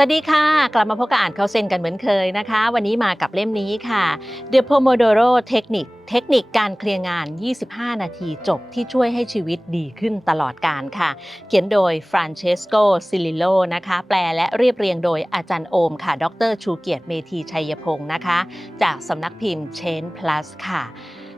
สวัสดีค่ะ กลับมาพบกับอ่านเขาเส้นกันเหมือนเคยนะคะ วันนี้มากับเล่มนี้ค่ะ The Pomodoro Technique เทคนิคการเคลียร์งาน 25 นาทีจบที่ช่วยให้ชีวิตดีขึ้นตลอดการค่ะ เขียนโดยฟรานเชสโกซิลิโลนะคะ แปลและเรียบเรียงโดยอาจารย์โอมค่ะ ดรชูเกียรติเมธีชัยพงศ์นะคะ จากสำนักพิมพ์ Chain Plus ค่ะ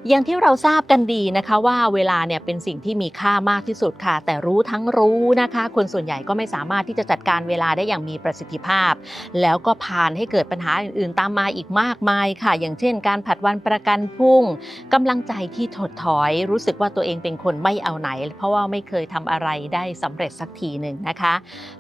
อย่างที่เราทราบกันดีนะคะว่าเวลาเนี่ยเป็นสิ่งที่มีค่ามากที่สุดค่ะ แต่รู้ทั้งรู้นะคะ คนส่วนใหญ่ก็ไม่สามารถที่จะจัดการเวลาได้อย่างมีประสิทธิภาพ แล้วก็พานให้เกิดปัญหาอื่นๆ ตามมาอีกมากมายค่ะ อย่างเช่น การผัดวันประกันพรุ่งกำลังใจที่ถดถอย รู้สึกว่าตัวเองเป็นคนไม่เอาไหน เพราะว่าไม่เคยทำอะไรได้สำเร็จสักทีหนึ่งนะคะ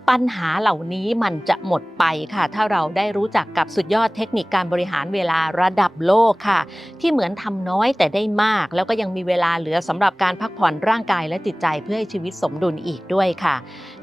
ปัญหาเหล่านี้มันจะหมดไปค่ะ ถ้าเราได้รู้จักกับสุดยอดเทคนิคการบริหารเวลาระดับโลกค่ะ ที่เหมือนทำน้อยแต่ได้มาก แล้วก็ยังมีเวลาเหลือสำหรับการพักผ่อนร่างกายและจิตใจเพื่อให้ชีวิตสมดุลอีกด้วยค่ะ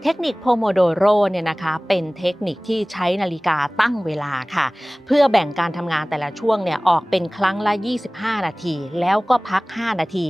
เทคนิคโพโมโดโรเนี่ยนะคะ เป็นเทคนิคที่ใช้นาฬิกาตั้งเวลาค่ะ เพื่อแบ่งการทำงานแต่ละช่วงเนี่ยออกเป็นครั้งละ 25 นาที แล้วก็พัก 5 นาที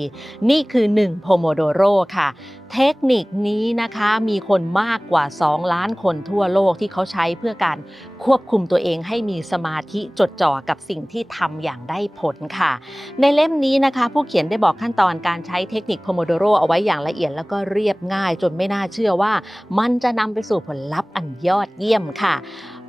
นี่คือ1โพโมโดโรค่ะเทคนิคนี้นะคะมีคนมากกว่า 2 ล้านคนทั่วโลกที่เขาใช้เพื่อการควบคุมตัวเองให้มีสมาธิจดจ่อกับสิ่งที่ทำอย่างได้ผลค่ะ ในเล่มนี้นะคะ ผู้เขียนได้บอกขั้นตอนการใช้เทคนิคโพโมโดโรเอาไว้อย่างละเอียดแล้วก็เรียบง่าย จนไม่น่าเชื่อว่า มันจะนำไปสู่ผลลัพธ์อันยอดเยี่ยมค่ะ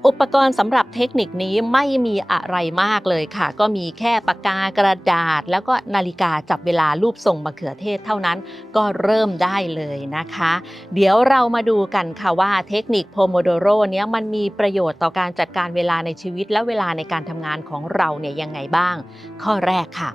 อุปกรณ์สำหรับเทคนิคนี้ไม่มีอะไรมากเลยค่ะ ก็มีแค่ปากกากระดาษ แล้วก็นาฬิกาจับเวลารูปทรงมะเขือเทศเท่านั้นก็เริ่มได้เลยนะคะ เดี๋ยวเรามาดูกันค่ะว่าเทคนิคโพโมโดโรเนี้ยมันมีประโยชน์ต่อการจัดการเวลาในชีวิตและเวลาในการทำงานของเราเนี่ยยังไงบ้าง ข้อแรกค่ะ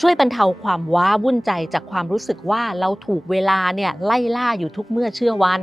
ช่วยบรรเทาความว้าวุ่นใจจากความรู้สึกว่าเราถูกเวลาเนี่ยไล่ล่าอยู่ทุกเมื่อเชื่อวัน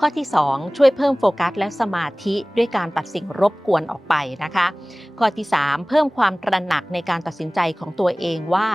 ข้อที่ 2 ช่วยเพิ่มโฟกัสและสมาธิด้วยการตัดสิ่งรบกวนออกไปนะคะ ข้อที่ 3 เพิ่มความตระหนักในการตัดสินใจของตัวเองว่า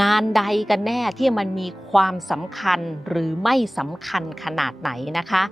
งานใดกันแน่ที่มันมีความสำคัญหรือไม่สำคัญขนาดไหนนะคะ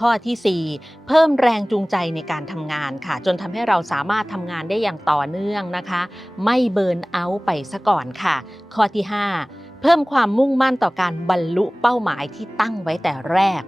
ข้อทีสี่ 4 เพิ่มแรงจูงใจในการทำงานค่ะ จนทำให้เราสามารถทำงานได้อย่างต่อเนื่องนะคะ ไม่เบิร์นเอาไปซะก่อนค่ะ ข้อที่ 5 เพิ่มความมุ่งมั่นต่อการบรรลุเป้าหมายที่ตั้งไว้แต่แรก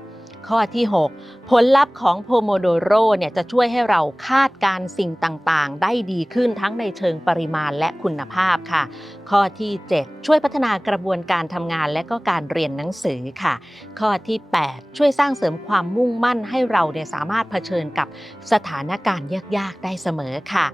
ข้อที่ 6 ผลลัพธ์ของโพโมโดโรเนี่ยจะช่วยให้เราคาดการสิ่งต่างๆ ได้ดีขึ้นทั้งในเชิงปริมาณและคุณภาพค่ะ ข้อที่ 7 ช่วยพัฒนากระบวนการทำงานและก็การเรียนหนังสือค่ะ ข้อที่ 8 ช่วยสร้างเสริมความมุ่งมั่นให้เราเนี่ยสามารถเผชิญกับสถานการณ์ยากๆ ได้เสมอค่ะ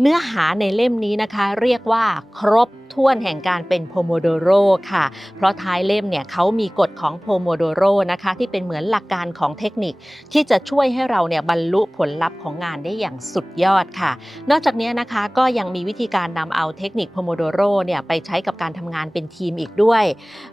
เนื้อหาในเล่มนี้นะคะ เรียกว่าครบ ถ้วนแห่งการเป็นโพโมโดโรค่ะ เพราะท้ายเล่มเนี่ยเขามีกฎของโพโมโดโรนะคะที่เป็นเหมือนหลักการของเทคนิค ที่จะช่วยให้เราเนี่ยบรรลุผลลัพธ์ของงานได้อย่างสุดยอดค่ะ นอกจากนี้นะคะก็ยังมีวิธีการนำเอาเทคนิคโพโมโดโรเนี่ยไปใช้กับการทำงานเป็นทีมอีกด้วย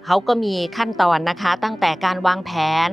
เขาก็มีขั้นตอนนะคะตั้งแต่การวางแผน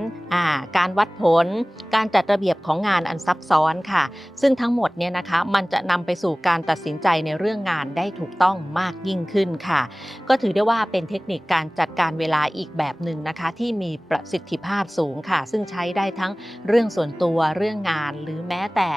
การวัดผล การจัดระเบียบของงานอันซับซ้อนค่ะ ซึ่งทั้งหมดเนี่ยนะคะมันจะนำไปสู่การตัดสินใจในเรื่องงานได้ถูกต้องมากยิ่งขึ้นขึ้นค่ะ ก็ถือได้ว่าเป็นเทคนิคการจัดการเวลาอีกแบบหนึ่งนะคะ ที่มีประสิทธิภาพสูงค่ะ ซึ่งใช้ได้ทั้งเรื่องส่วนตัวเรื่องงาน หรือแม้แต่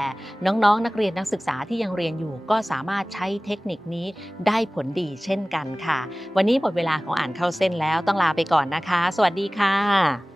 น้องๆ นักเรียนนักศึกษาที่ยังเรียนอยู่ ก็สามารถใช้เทคนิคนี้ได้ผลดีเช่นกันค่ะ วันนี้หมดเวลาของอ่านเข้าเส้นแล้วต้องลาไปก่อนนะคะ สวัสดีค่ะ